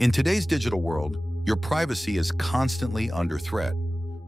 In today's digital world, your privacy is constantly under threat.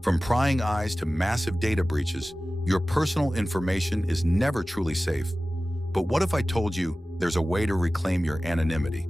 From prying eyes to massive data breaches, your personal information is never truly safe. But what if I told you there's a way to reclaim your anonymity?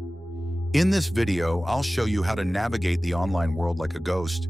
In this video, I'll show you how to navigate the online world like a ghost,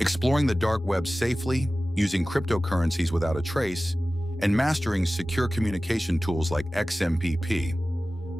exploring the dark web safely, using cryptocurrencies without a trace, and mastering secure communication tools like XMPP.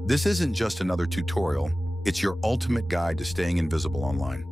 This isn't just another tutorial, it's your ultimate guide to staying invisible online.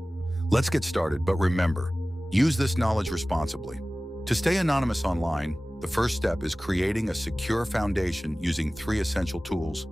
Let's get started, but remember, use this knowledge responsibly. To stay anonymous online, the first step is creating a secure foundation using three essential tools,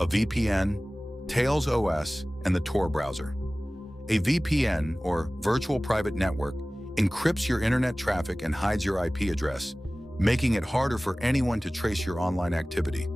a VPN, Tails OS, and the Tor browser. A VPN, or Virtual Private Network, encrypts your internet traffic and hides your IP address, making it harder for anyone to trace your online activity.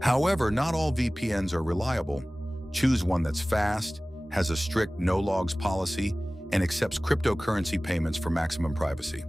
However, not all VPNs are reliable. Choose one that's fast, has a strict no-logs policy, and accepts cryptocurrency payments for maximum privacy.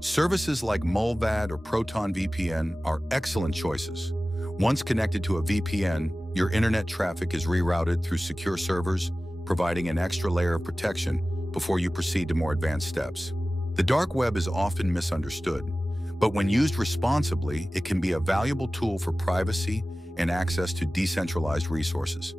Services like Mullvad or Proton VPN are excellent choices. Once connected to a VPN, your internet traffic is rerouted through secure servers, providing an extra layer of protection before you proceed to more advanced steps. The dark web is often misunderstood, but when used responsibly, it can be a valuable tool for privacy and access to decentralized resources.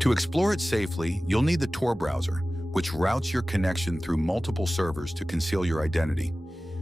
To explore it safely, you'll need the Tor browser, which routes your connection through multiple servers to conceal your identity.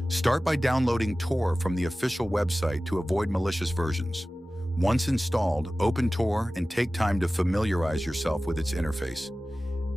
Start by downloading Tor from the official website to avoid malicious versions. Once installed, open Tor and take time to familiarize yourself with its interface.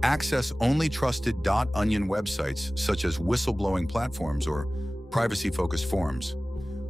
Access only trusted .onion websites such as whistleblowing platforms or privacy-focused forums.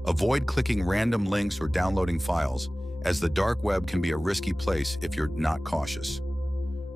Avoid clicking random links or downloading files, as the dark web can be a risky place if you're not cautious.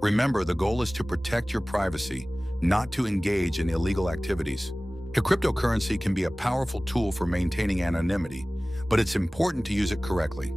Remember, the goal is to protect your privacy, not to engage in illegal activities. Cryptocurrency can be a powerful tool for maintaining anonymity, but it's important to use it correctly.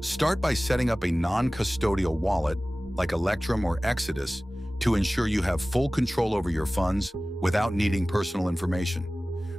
Start by setting up a non-custodial wallet, like Electrum or Exodus, to ensure you have full control over your funds without needing personal information.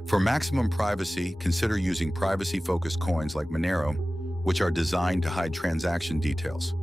For maximum privacy, consider using privacy-focused coins like Monero, which are designed to hide transaction details.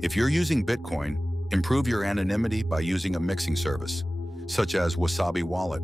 If you're using Bitcoin, improve your anonymity by using a mixing service, such as Wasabi Wallet,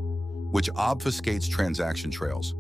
which obfuscates transaction trails.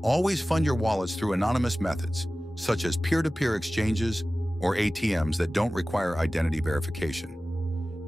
Always fund your wallets through anonymous methods, such as peer-to-peer -peer exchanges or ATMs that don't require identity verification.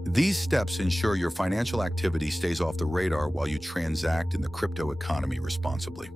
These steps ensure your financial activity stays off the radar while you transact in the crypto economy responsibly.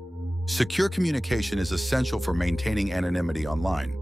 Secure communication is essential for maintaining anonymity online,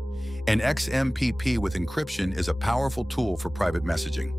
and XMPP with encryption is a powerful tool for private messaging.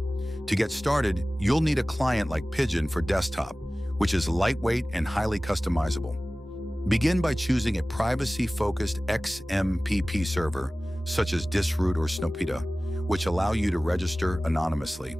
To get started, you'll need a client like Pidgin for desktop, which is lightweight and highly customizable. Begin by choosing a privacy-focused XMPP server, such as Disroot or Snopyta, which allow you to register anonymously.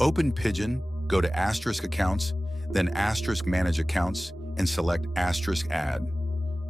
Open Pidgin, go to Asterisk Accounts, then Asterisk Manage Accounts, and select Asterisk Add.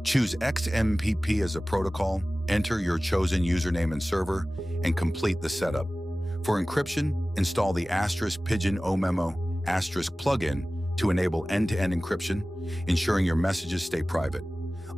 Choose XMPP as a protocol, enter your chosen username and server, and complete the setup. For encryption, install the Asterisk Pidgin OMEMO Asterisk plugin to enable end-to-end -end encryption, ensuring your messages stay private.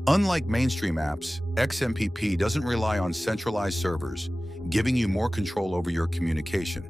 Unlike mainstream apps, XMPP doesn't rely on centralized servers, giving you more control over your communication.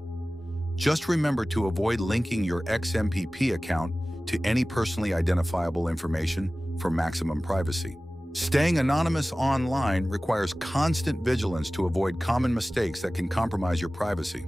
Just remember to avoid linking your XMPP account to any personally identifiable information for maximum privacy. Staying anonymous online requires constant vigilance to avoid common mistakes that can compromise your privacy.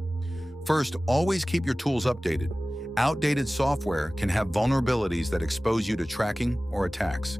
First, always keep your tools updated. Outdated software can have vulnerabilities that expose you to tracking or attacks.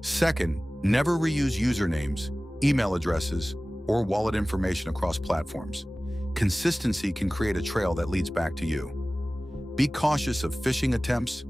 Second, never reuse usernames, email addresses, or wallet information across platforms. Consistency can create a trail that leads back to you. Be cautious of phishing attempts.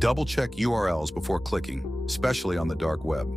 Double-check URLs before clicking, especially on the dark web.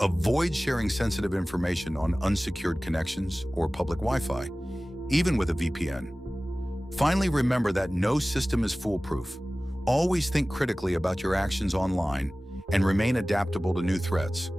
Avoid sharing sensitive information on unsecured connections or public Wi-Fi, even with a VPN. Finally, remember that no system is foolproof. Always think critically about your actions online and remain adaptable to new threats.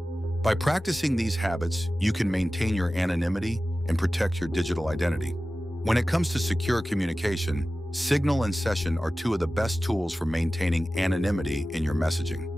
By practicing these habits, you can maintain your anonymity and protect your digital identity. When it comes to secure communication, Signal and Session are two of the best tools for maintaining anonymity in your messaging.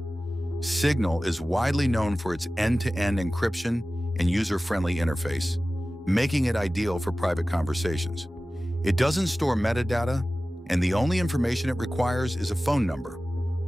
Signal is widely known for its end-to-end -end encryption and user-friendly interface, making it ideal for private conversations. It doesn't store metadata, and the only information it requires is a phone number,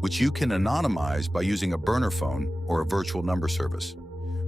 which you can anonymize by using a burner phone or a virtual number service.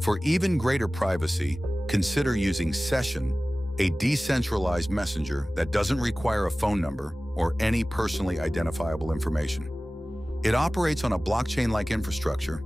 For even greater privacy, consider using Session, a decentralized messenger that doesn't require a phone number or any personally identifiable information. It operates on a blockchain-like infrastructure,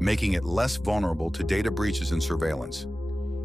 making it less vulnerable to data breaches and surveillance.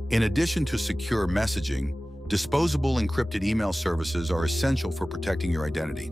In addition to secure messaging, disposable encrypted email services are essential for protecting your identity.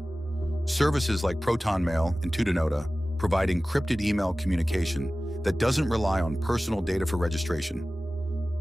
Services like ProtonMail and Tutanota provide encrypted email communication that doesn't rely on personal data for registration.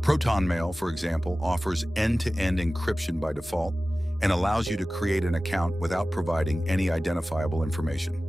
ProtonMail, for example, offers end-to-end -end encryption by default and allows you to create an account without providing any identifiable information.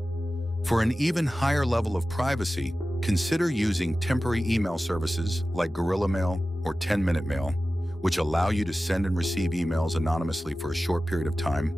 For an even higher level of privacy, consider using temporary email services like Guerrilla Mail or 10-Minute Mail, which allow you to send and receive emails anonymously for a short period of time,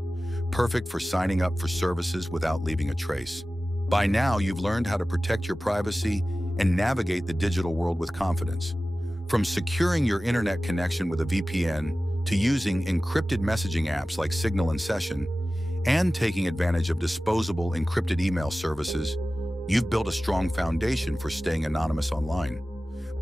perfect for signing up for services without leaving a trace. By now, you've learned how to protect your privacy and navigate the digital world with confidence. From securing your internet connection with a VPN to using encrypted messaging apps like Signal and Session, and taking advantage of disposable encrypted email services, you've built a strong foundation for staying anonymous online.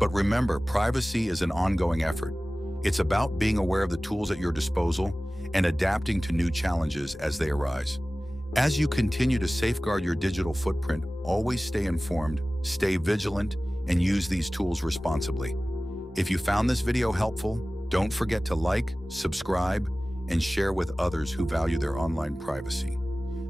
But remember, privacy is an ongoing effort. It's about being aware of the tools at your disposal and adapting to new challenges as they arise. As you continue to safeguard your digital footprint, always stay informed, stay vigilant, and use these tools responsibly. If you found this video helpful, don't forget to like, subscribe, and share with others who value their online privacy.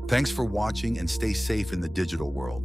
Thanks for watching and stay safe in the digital world.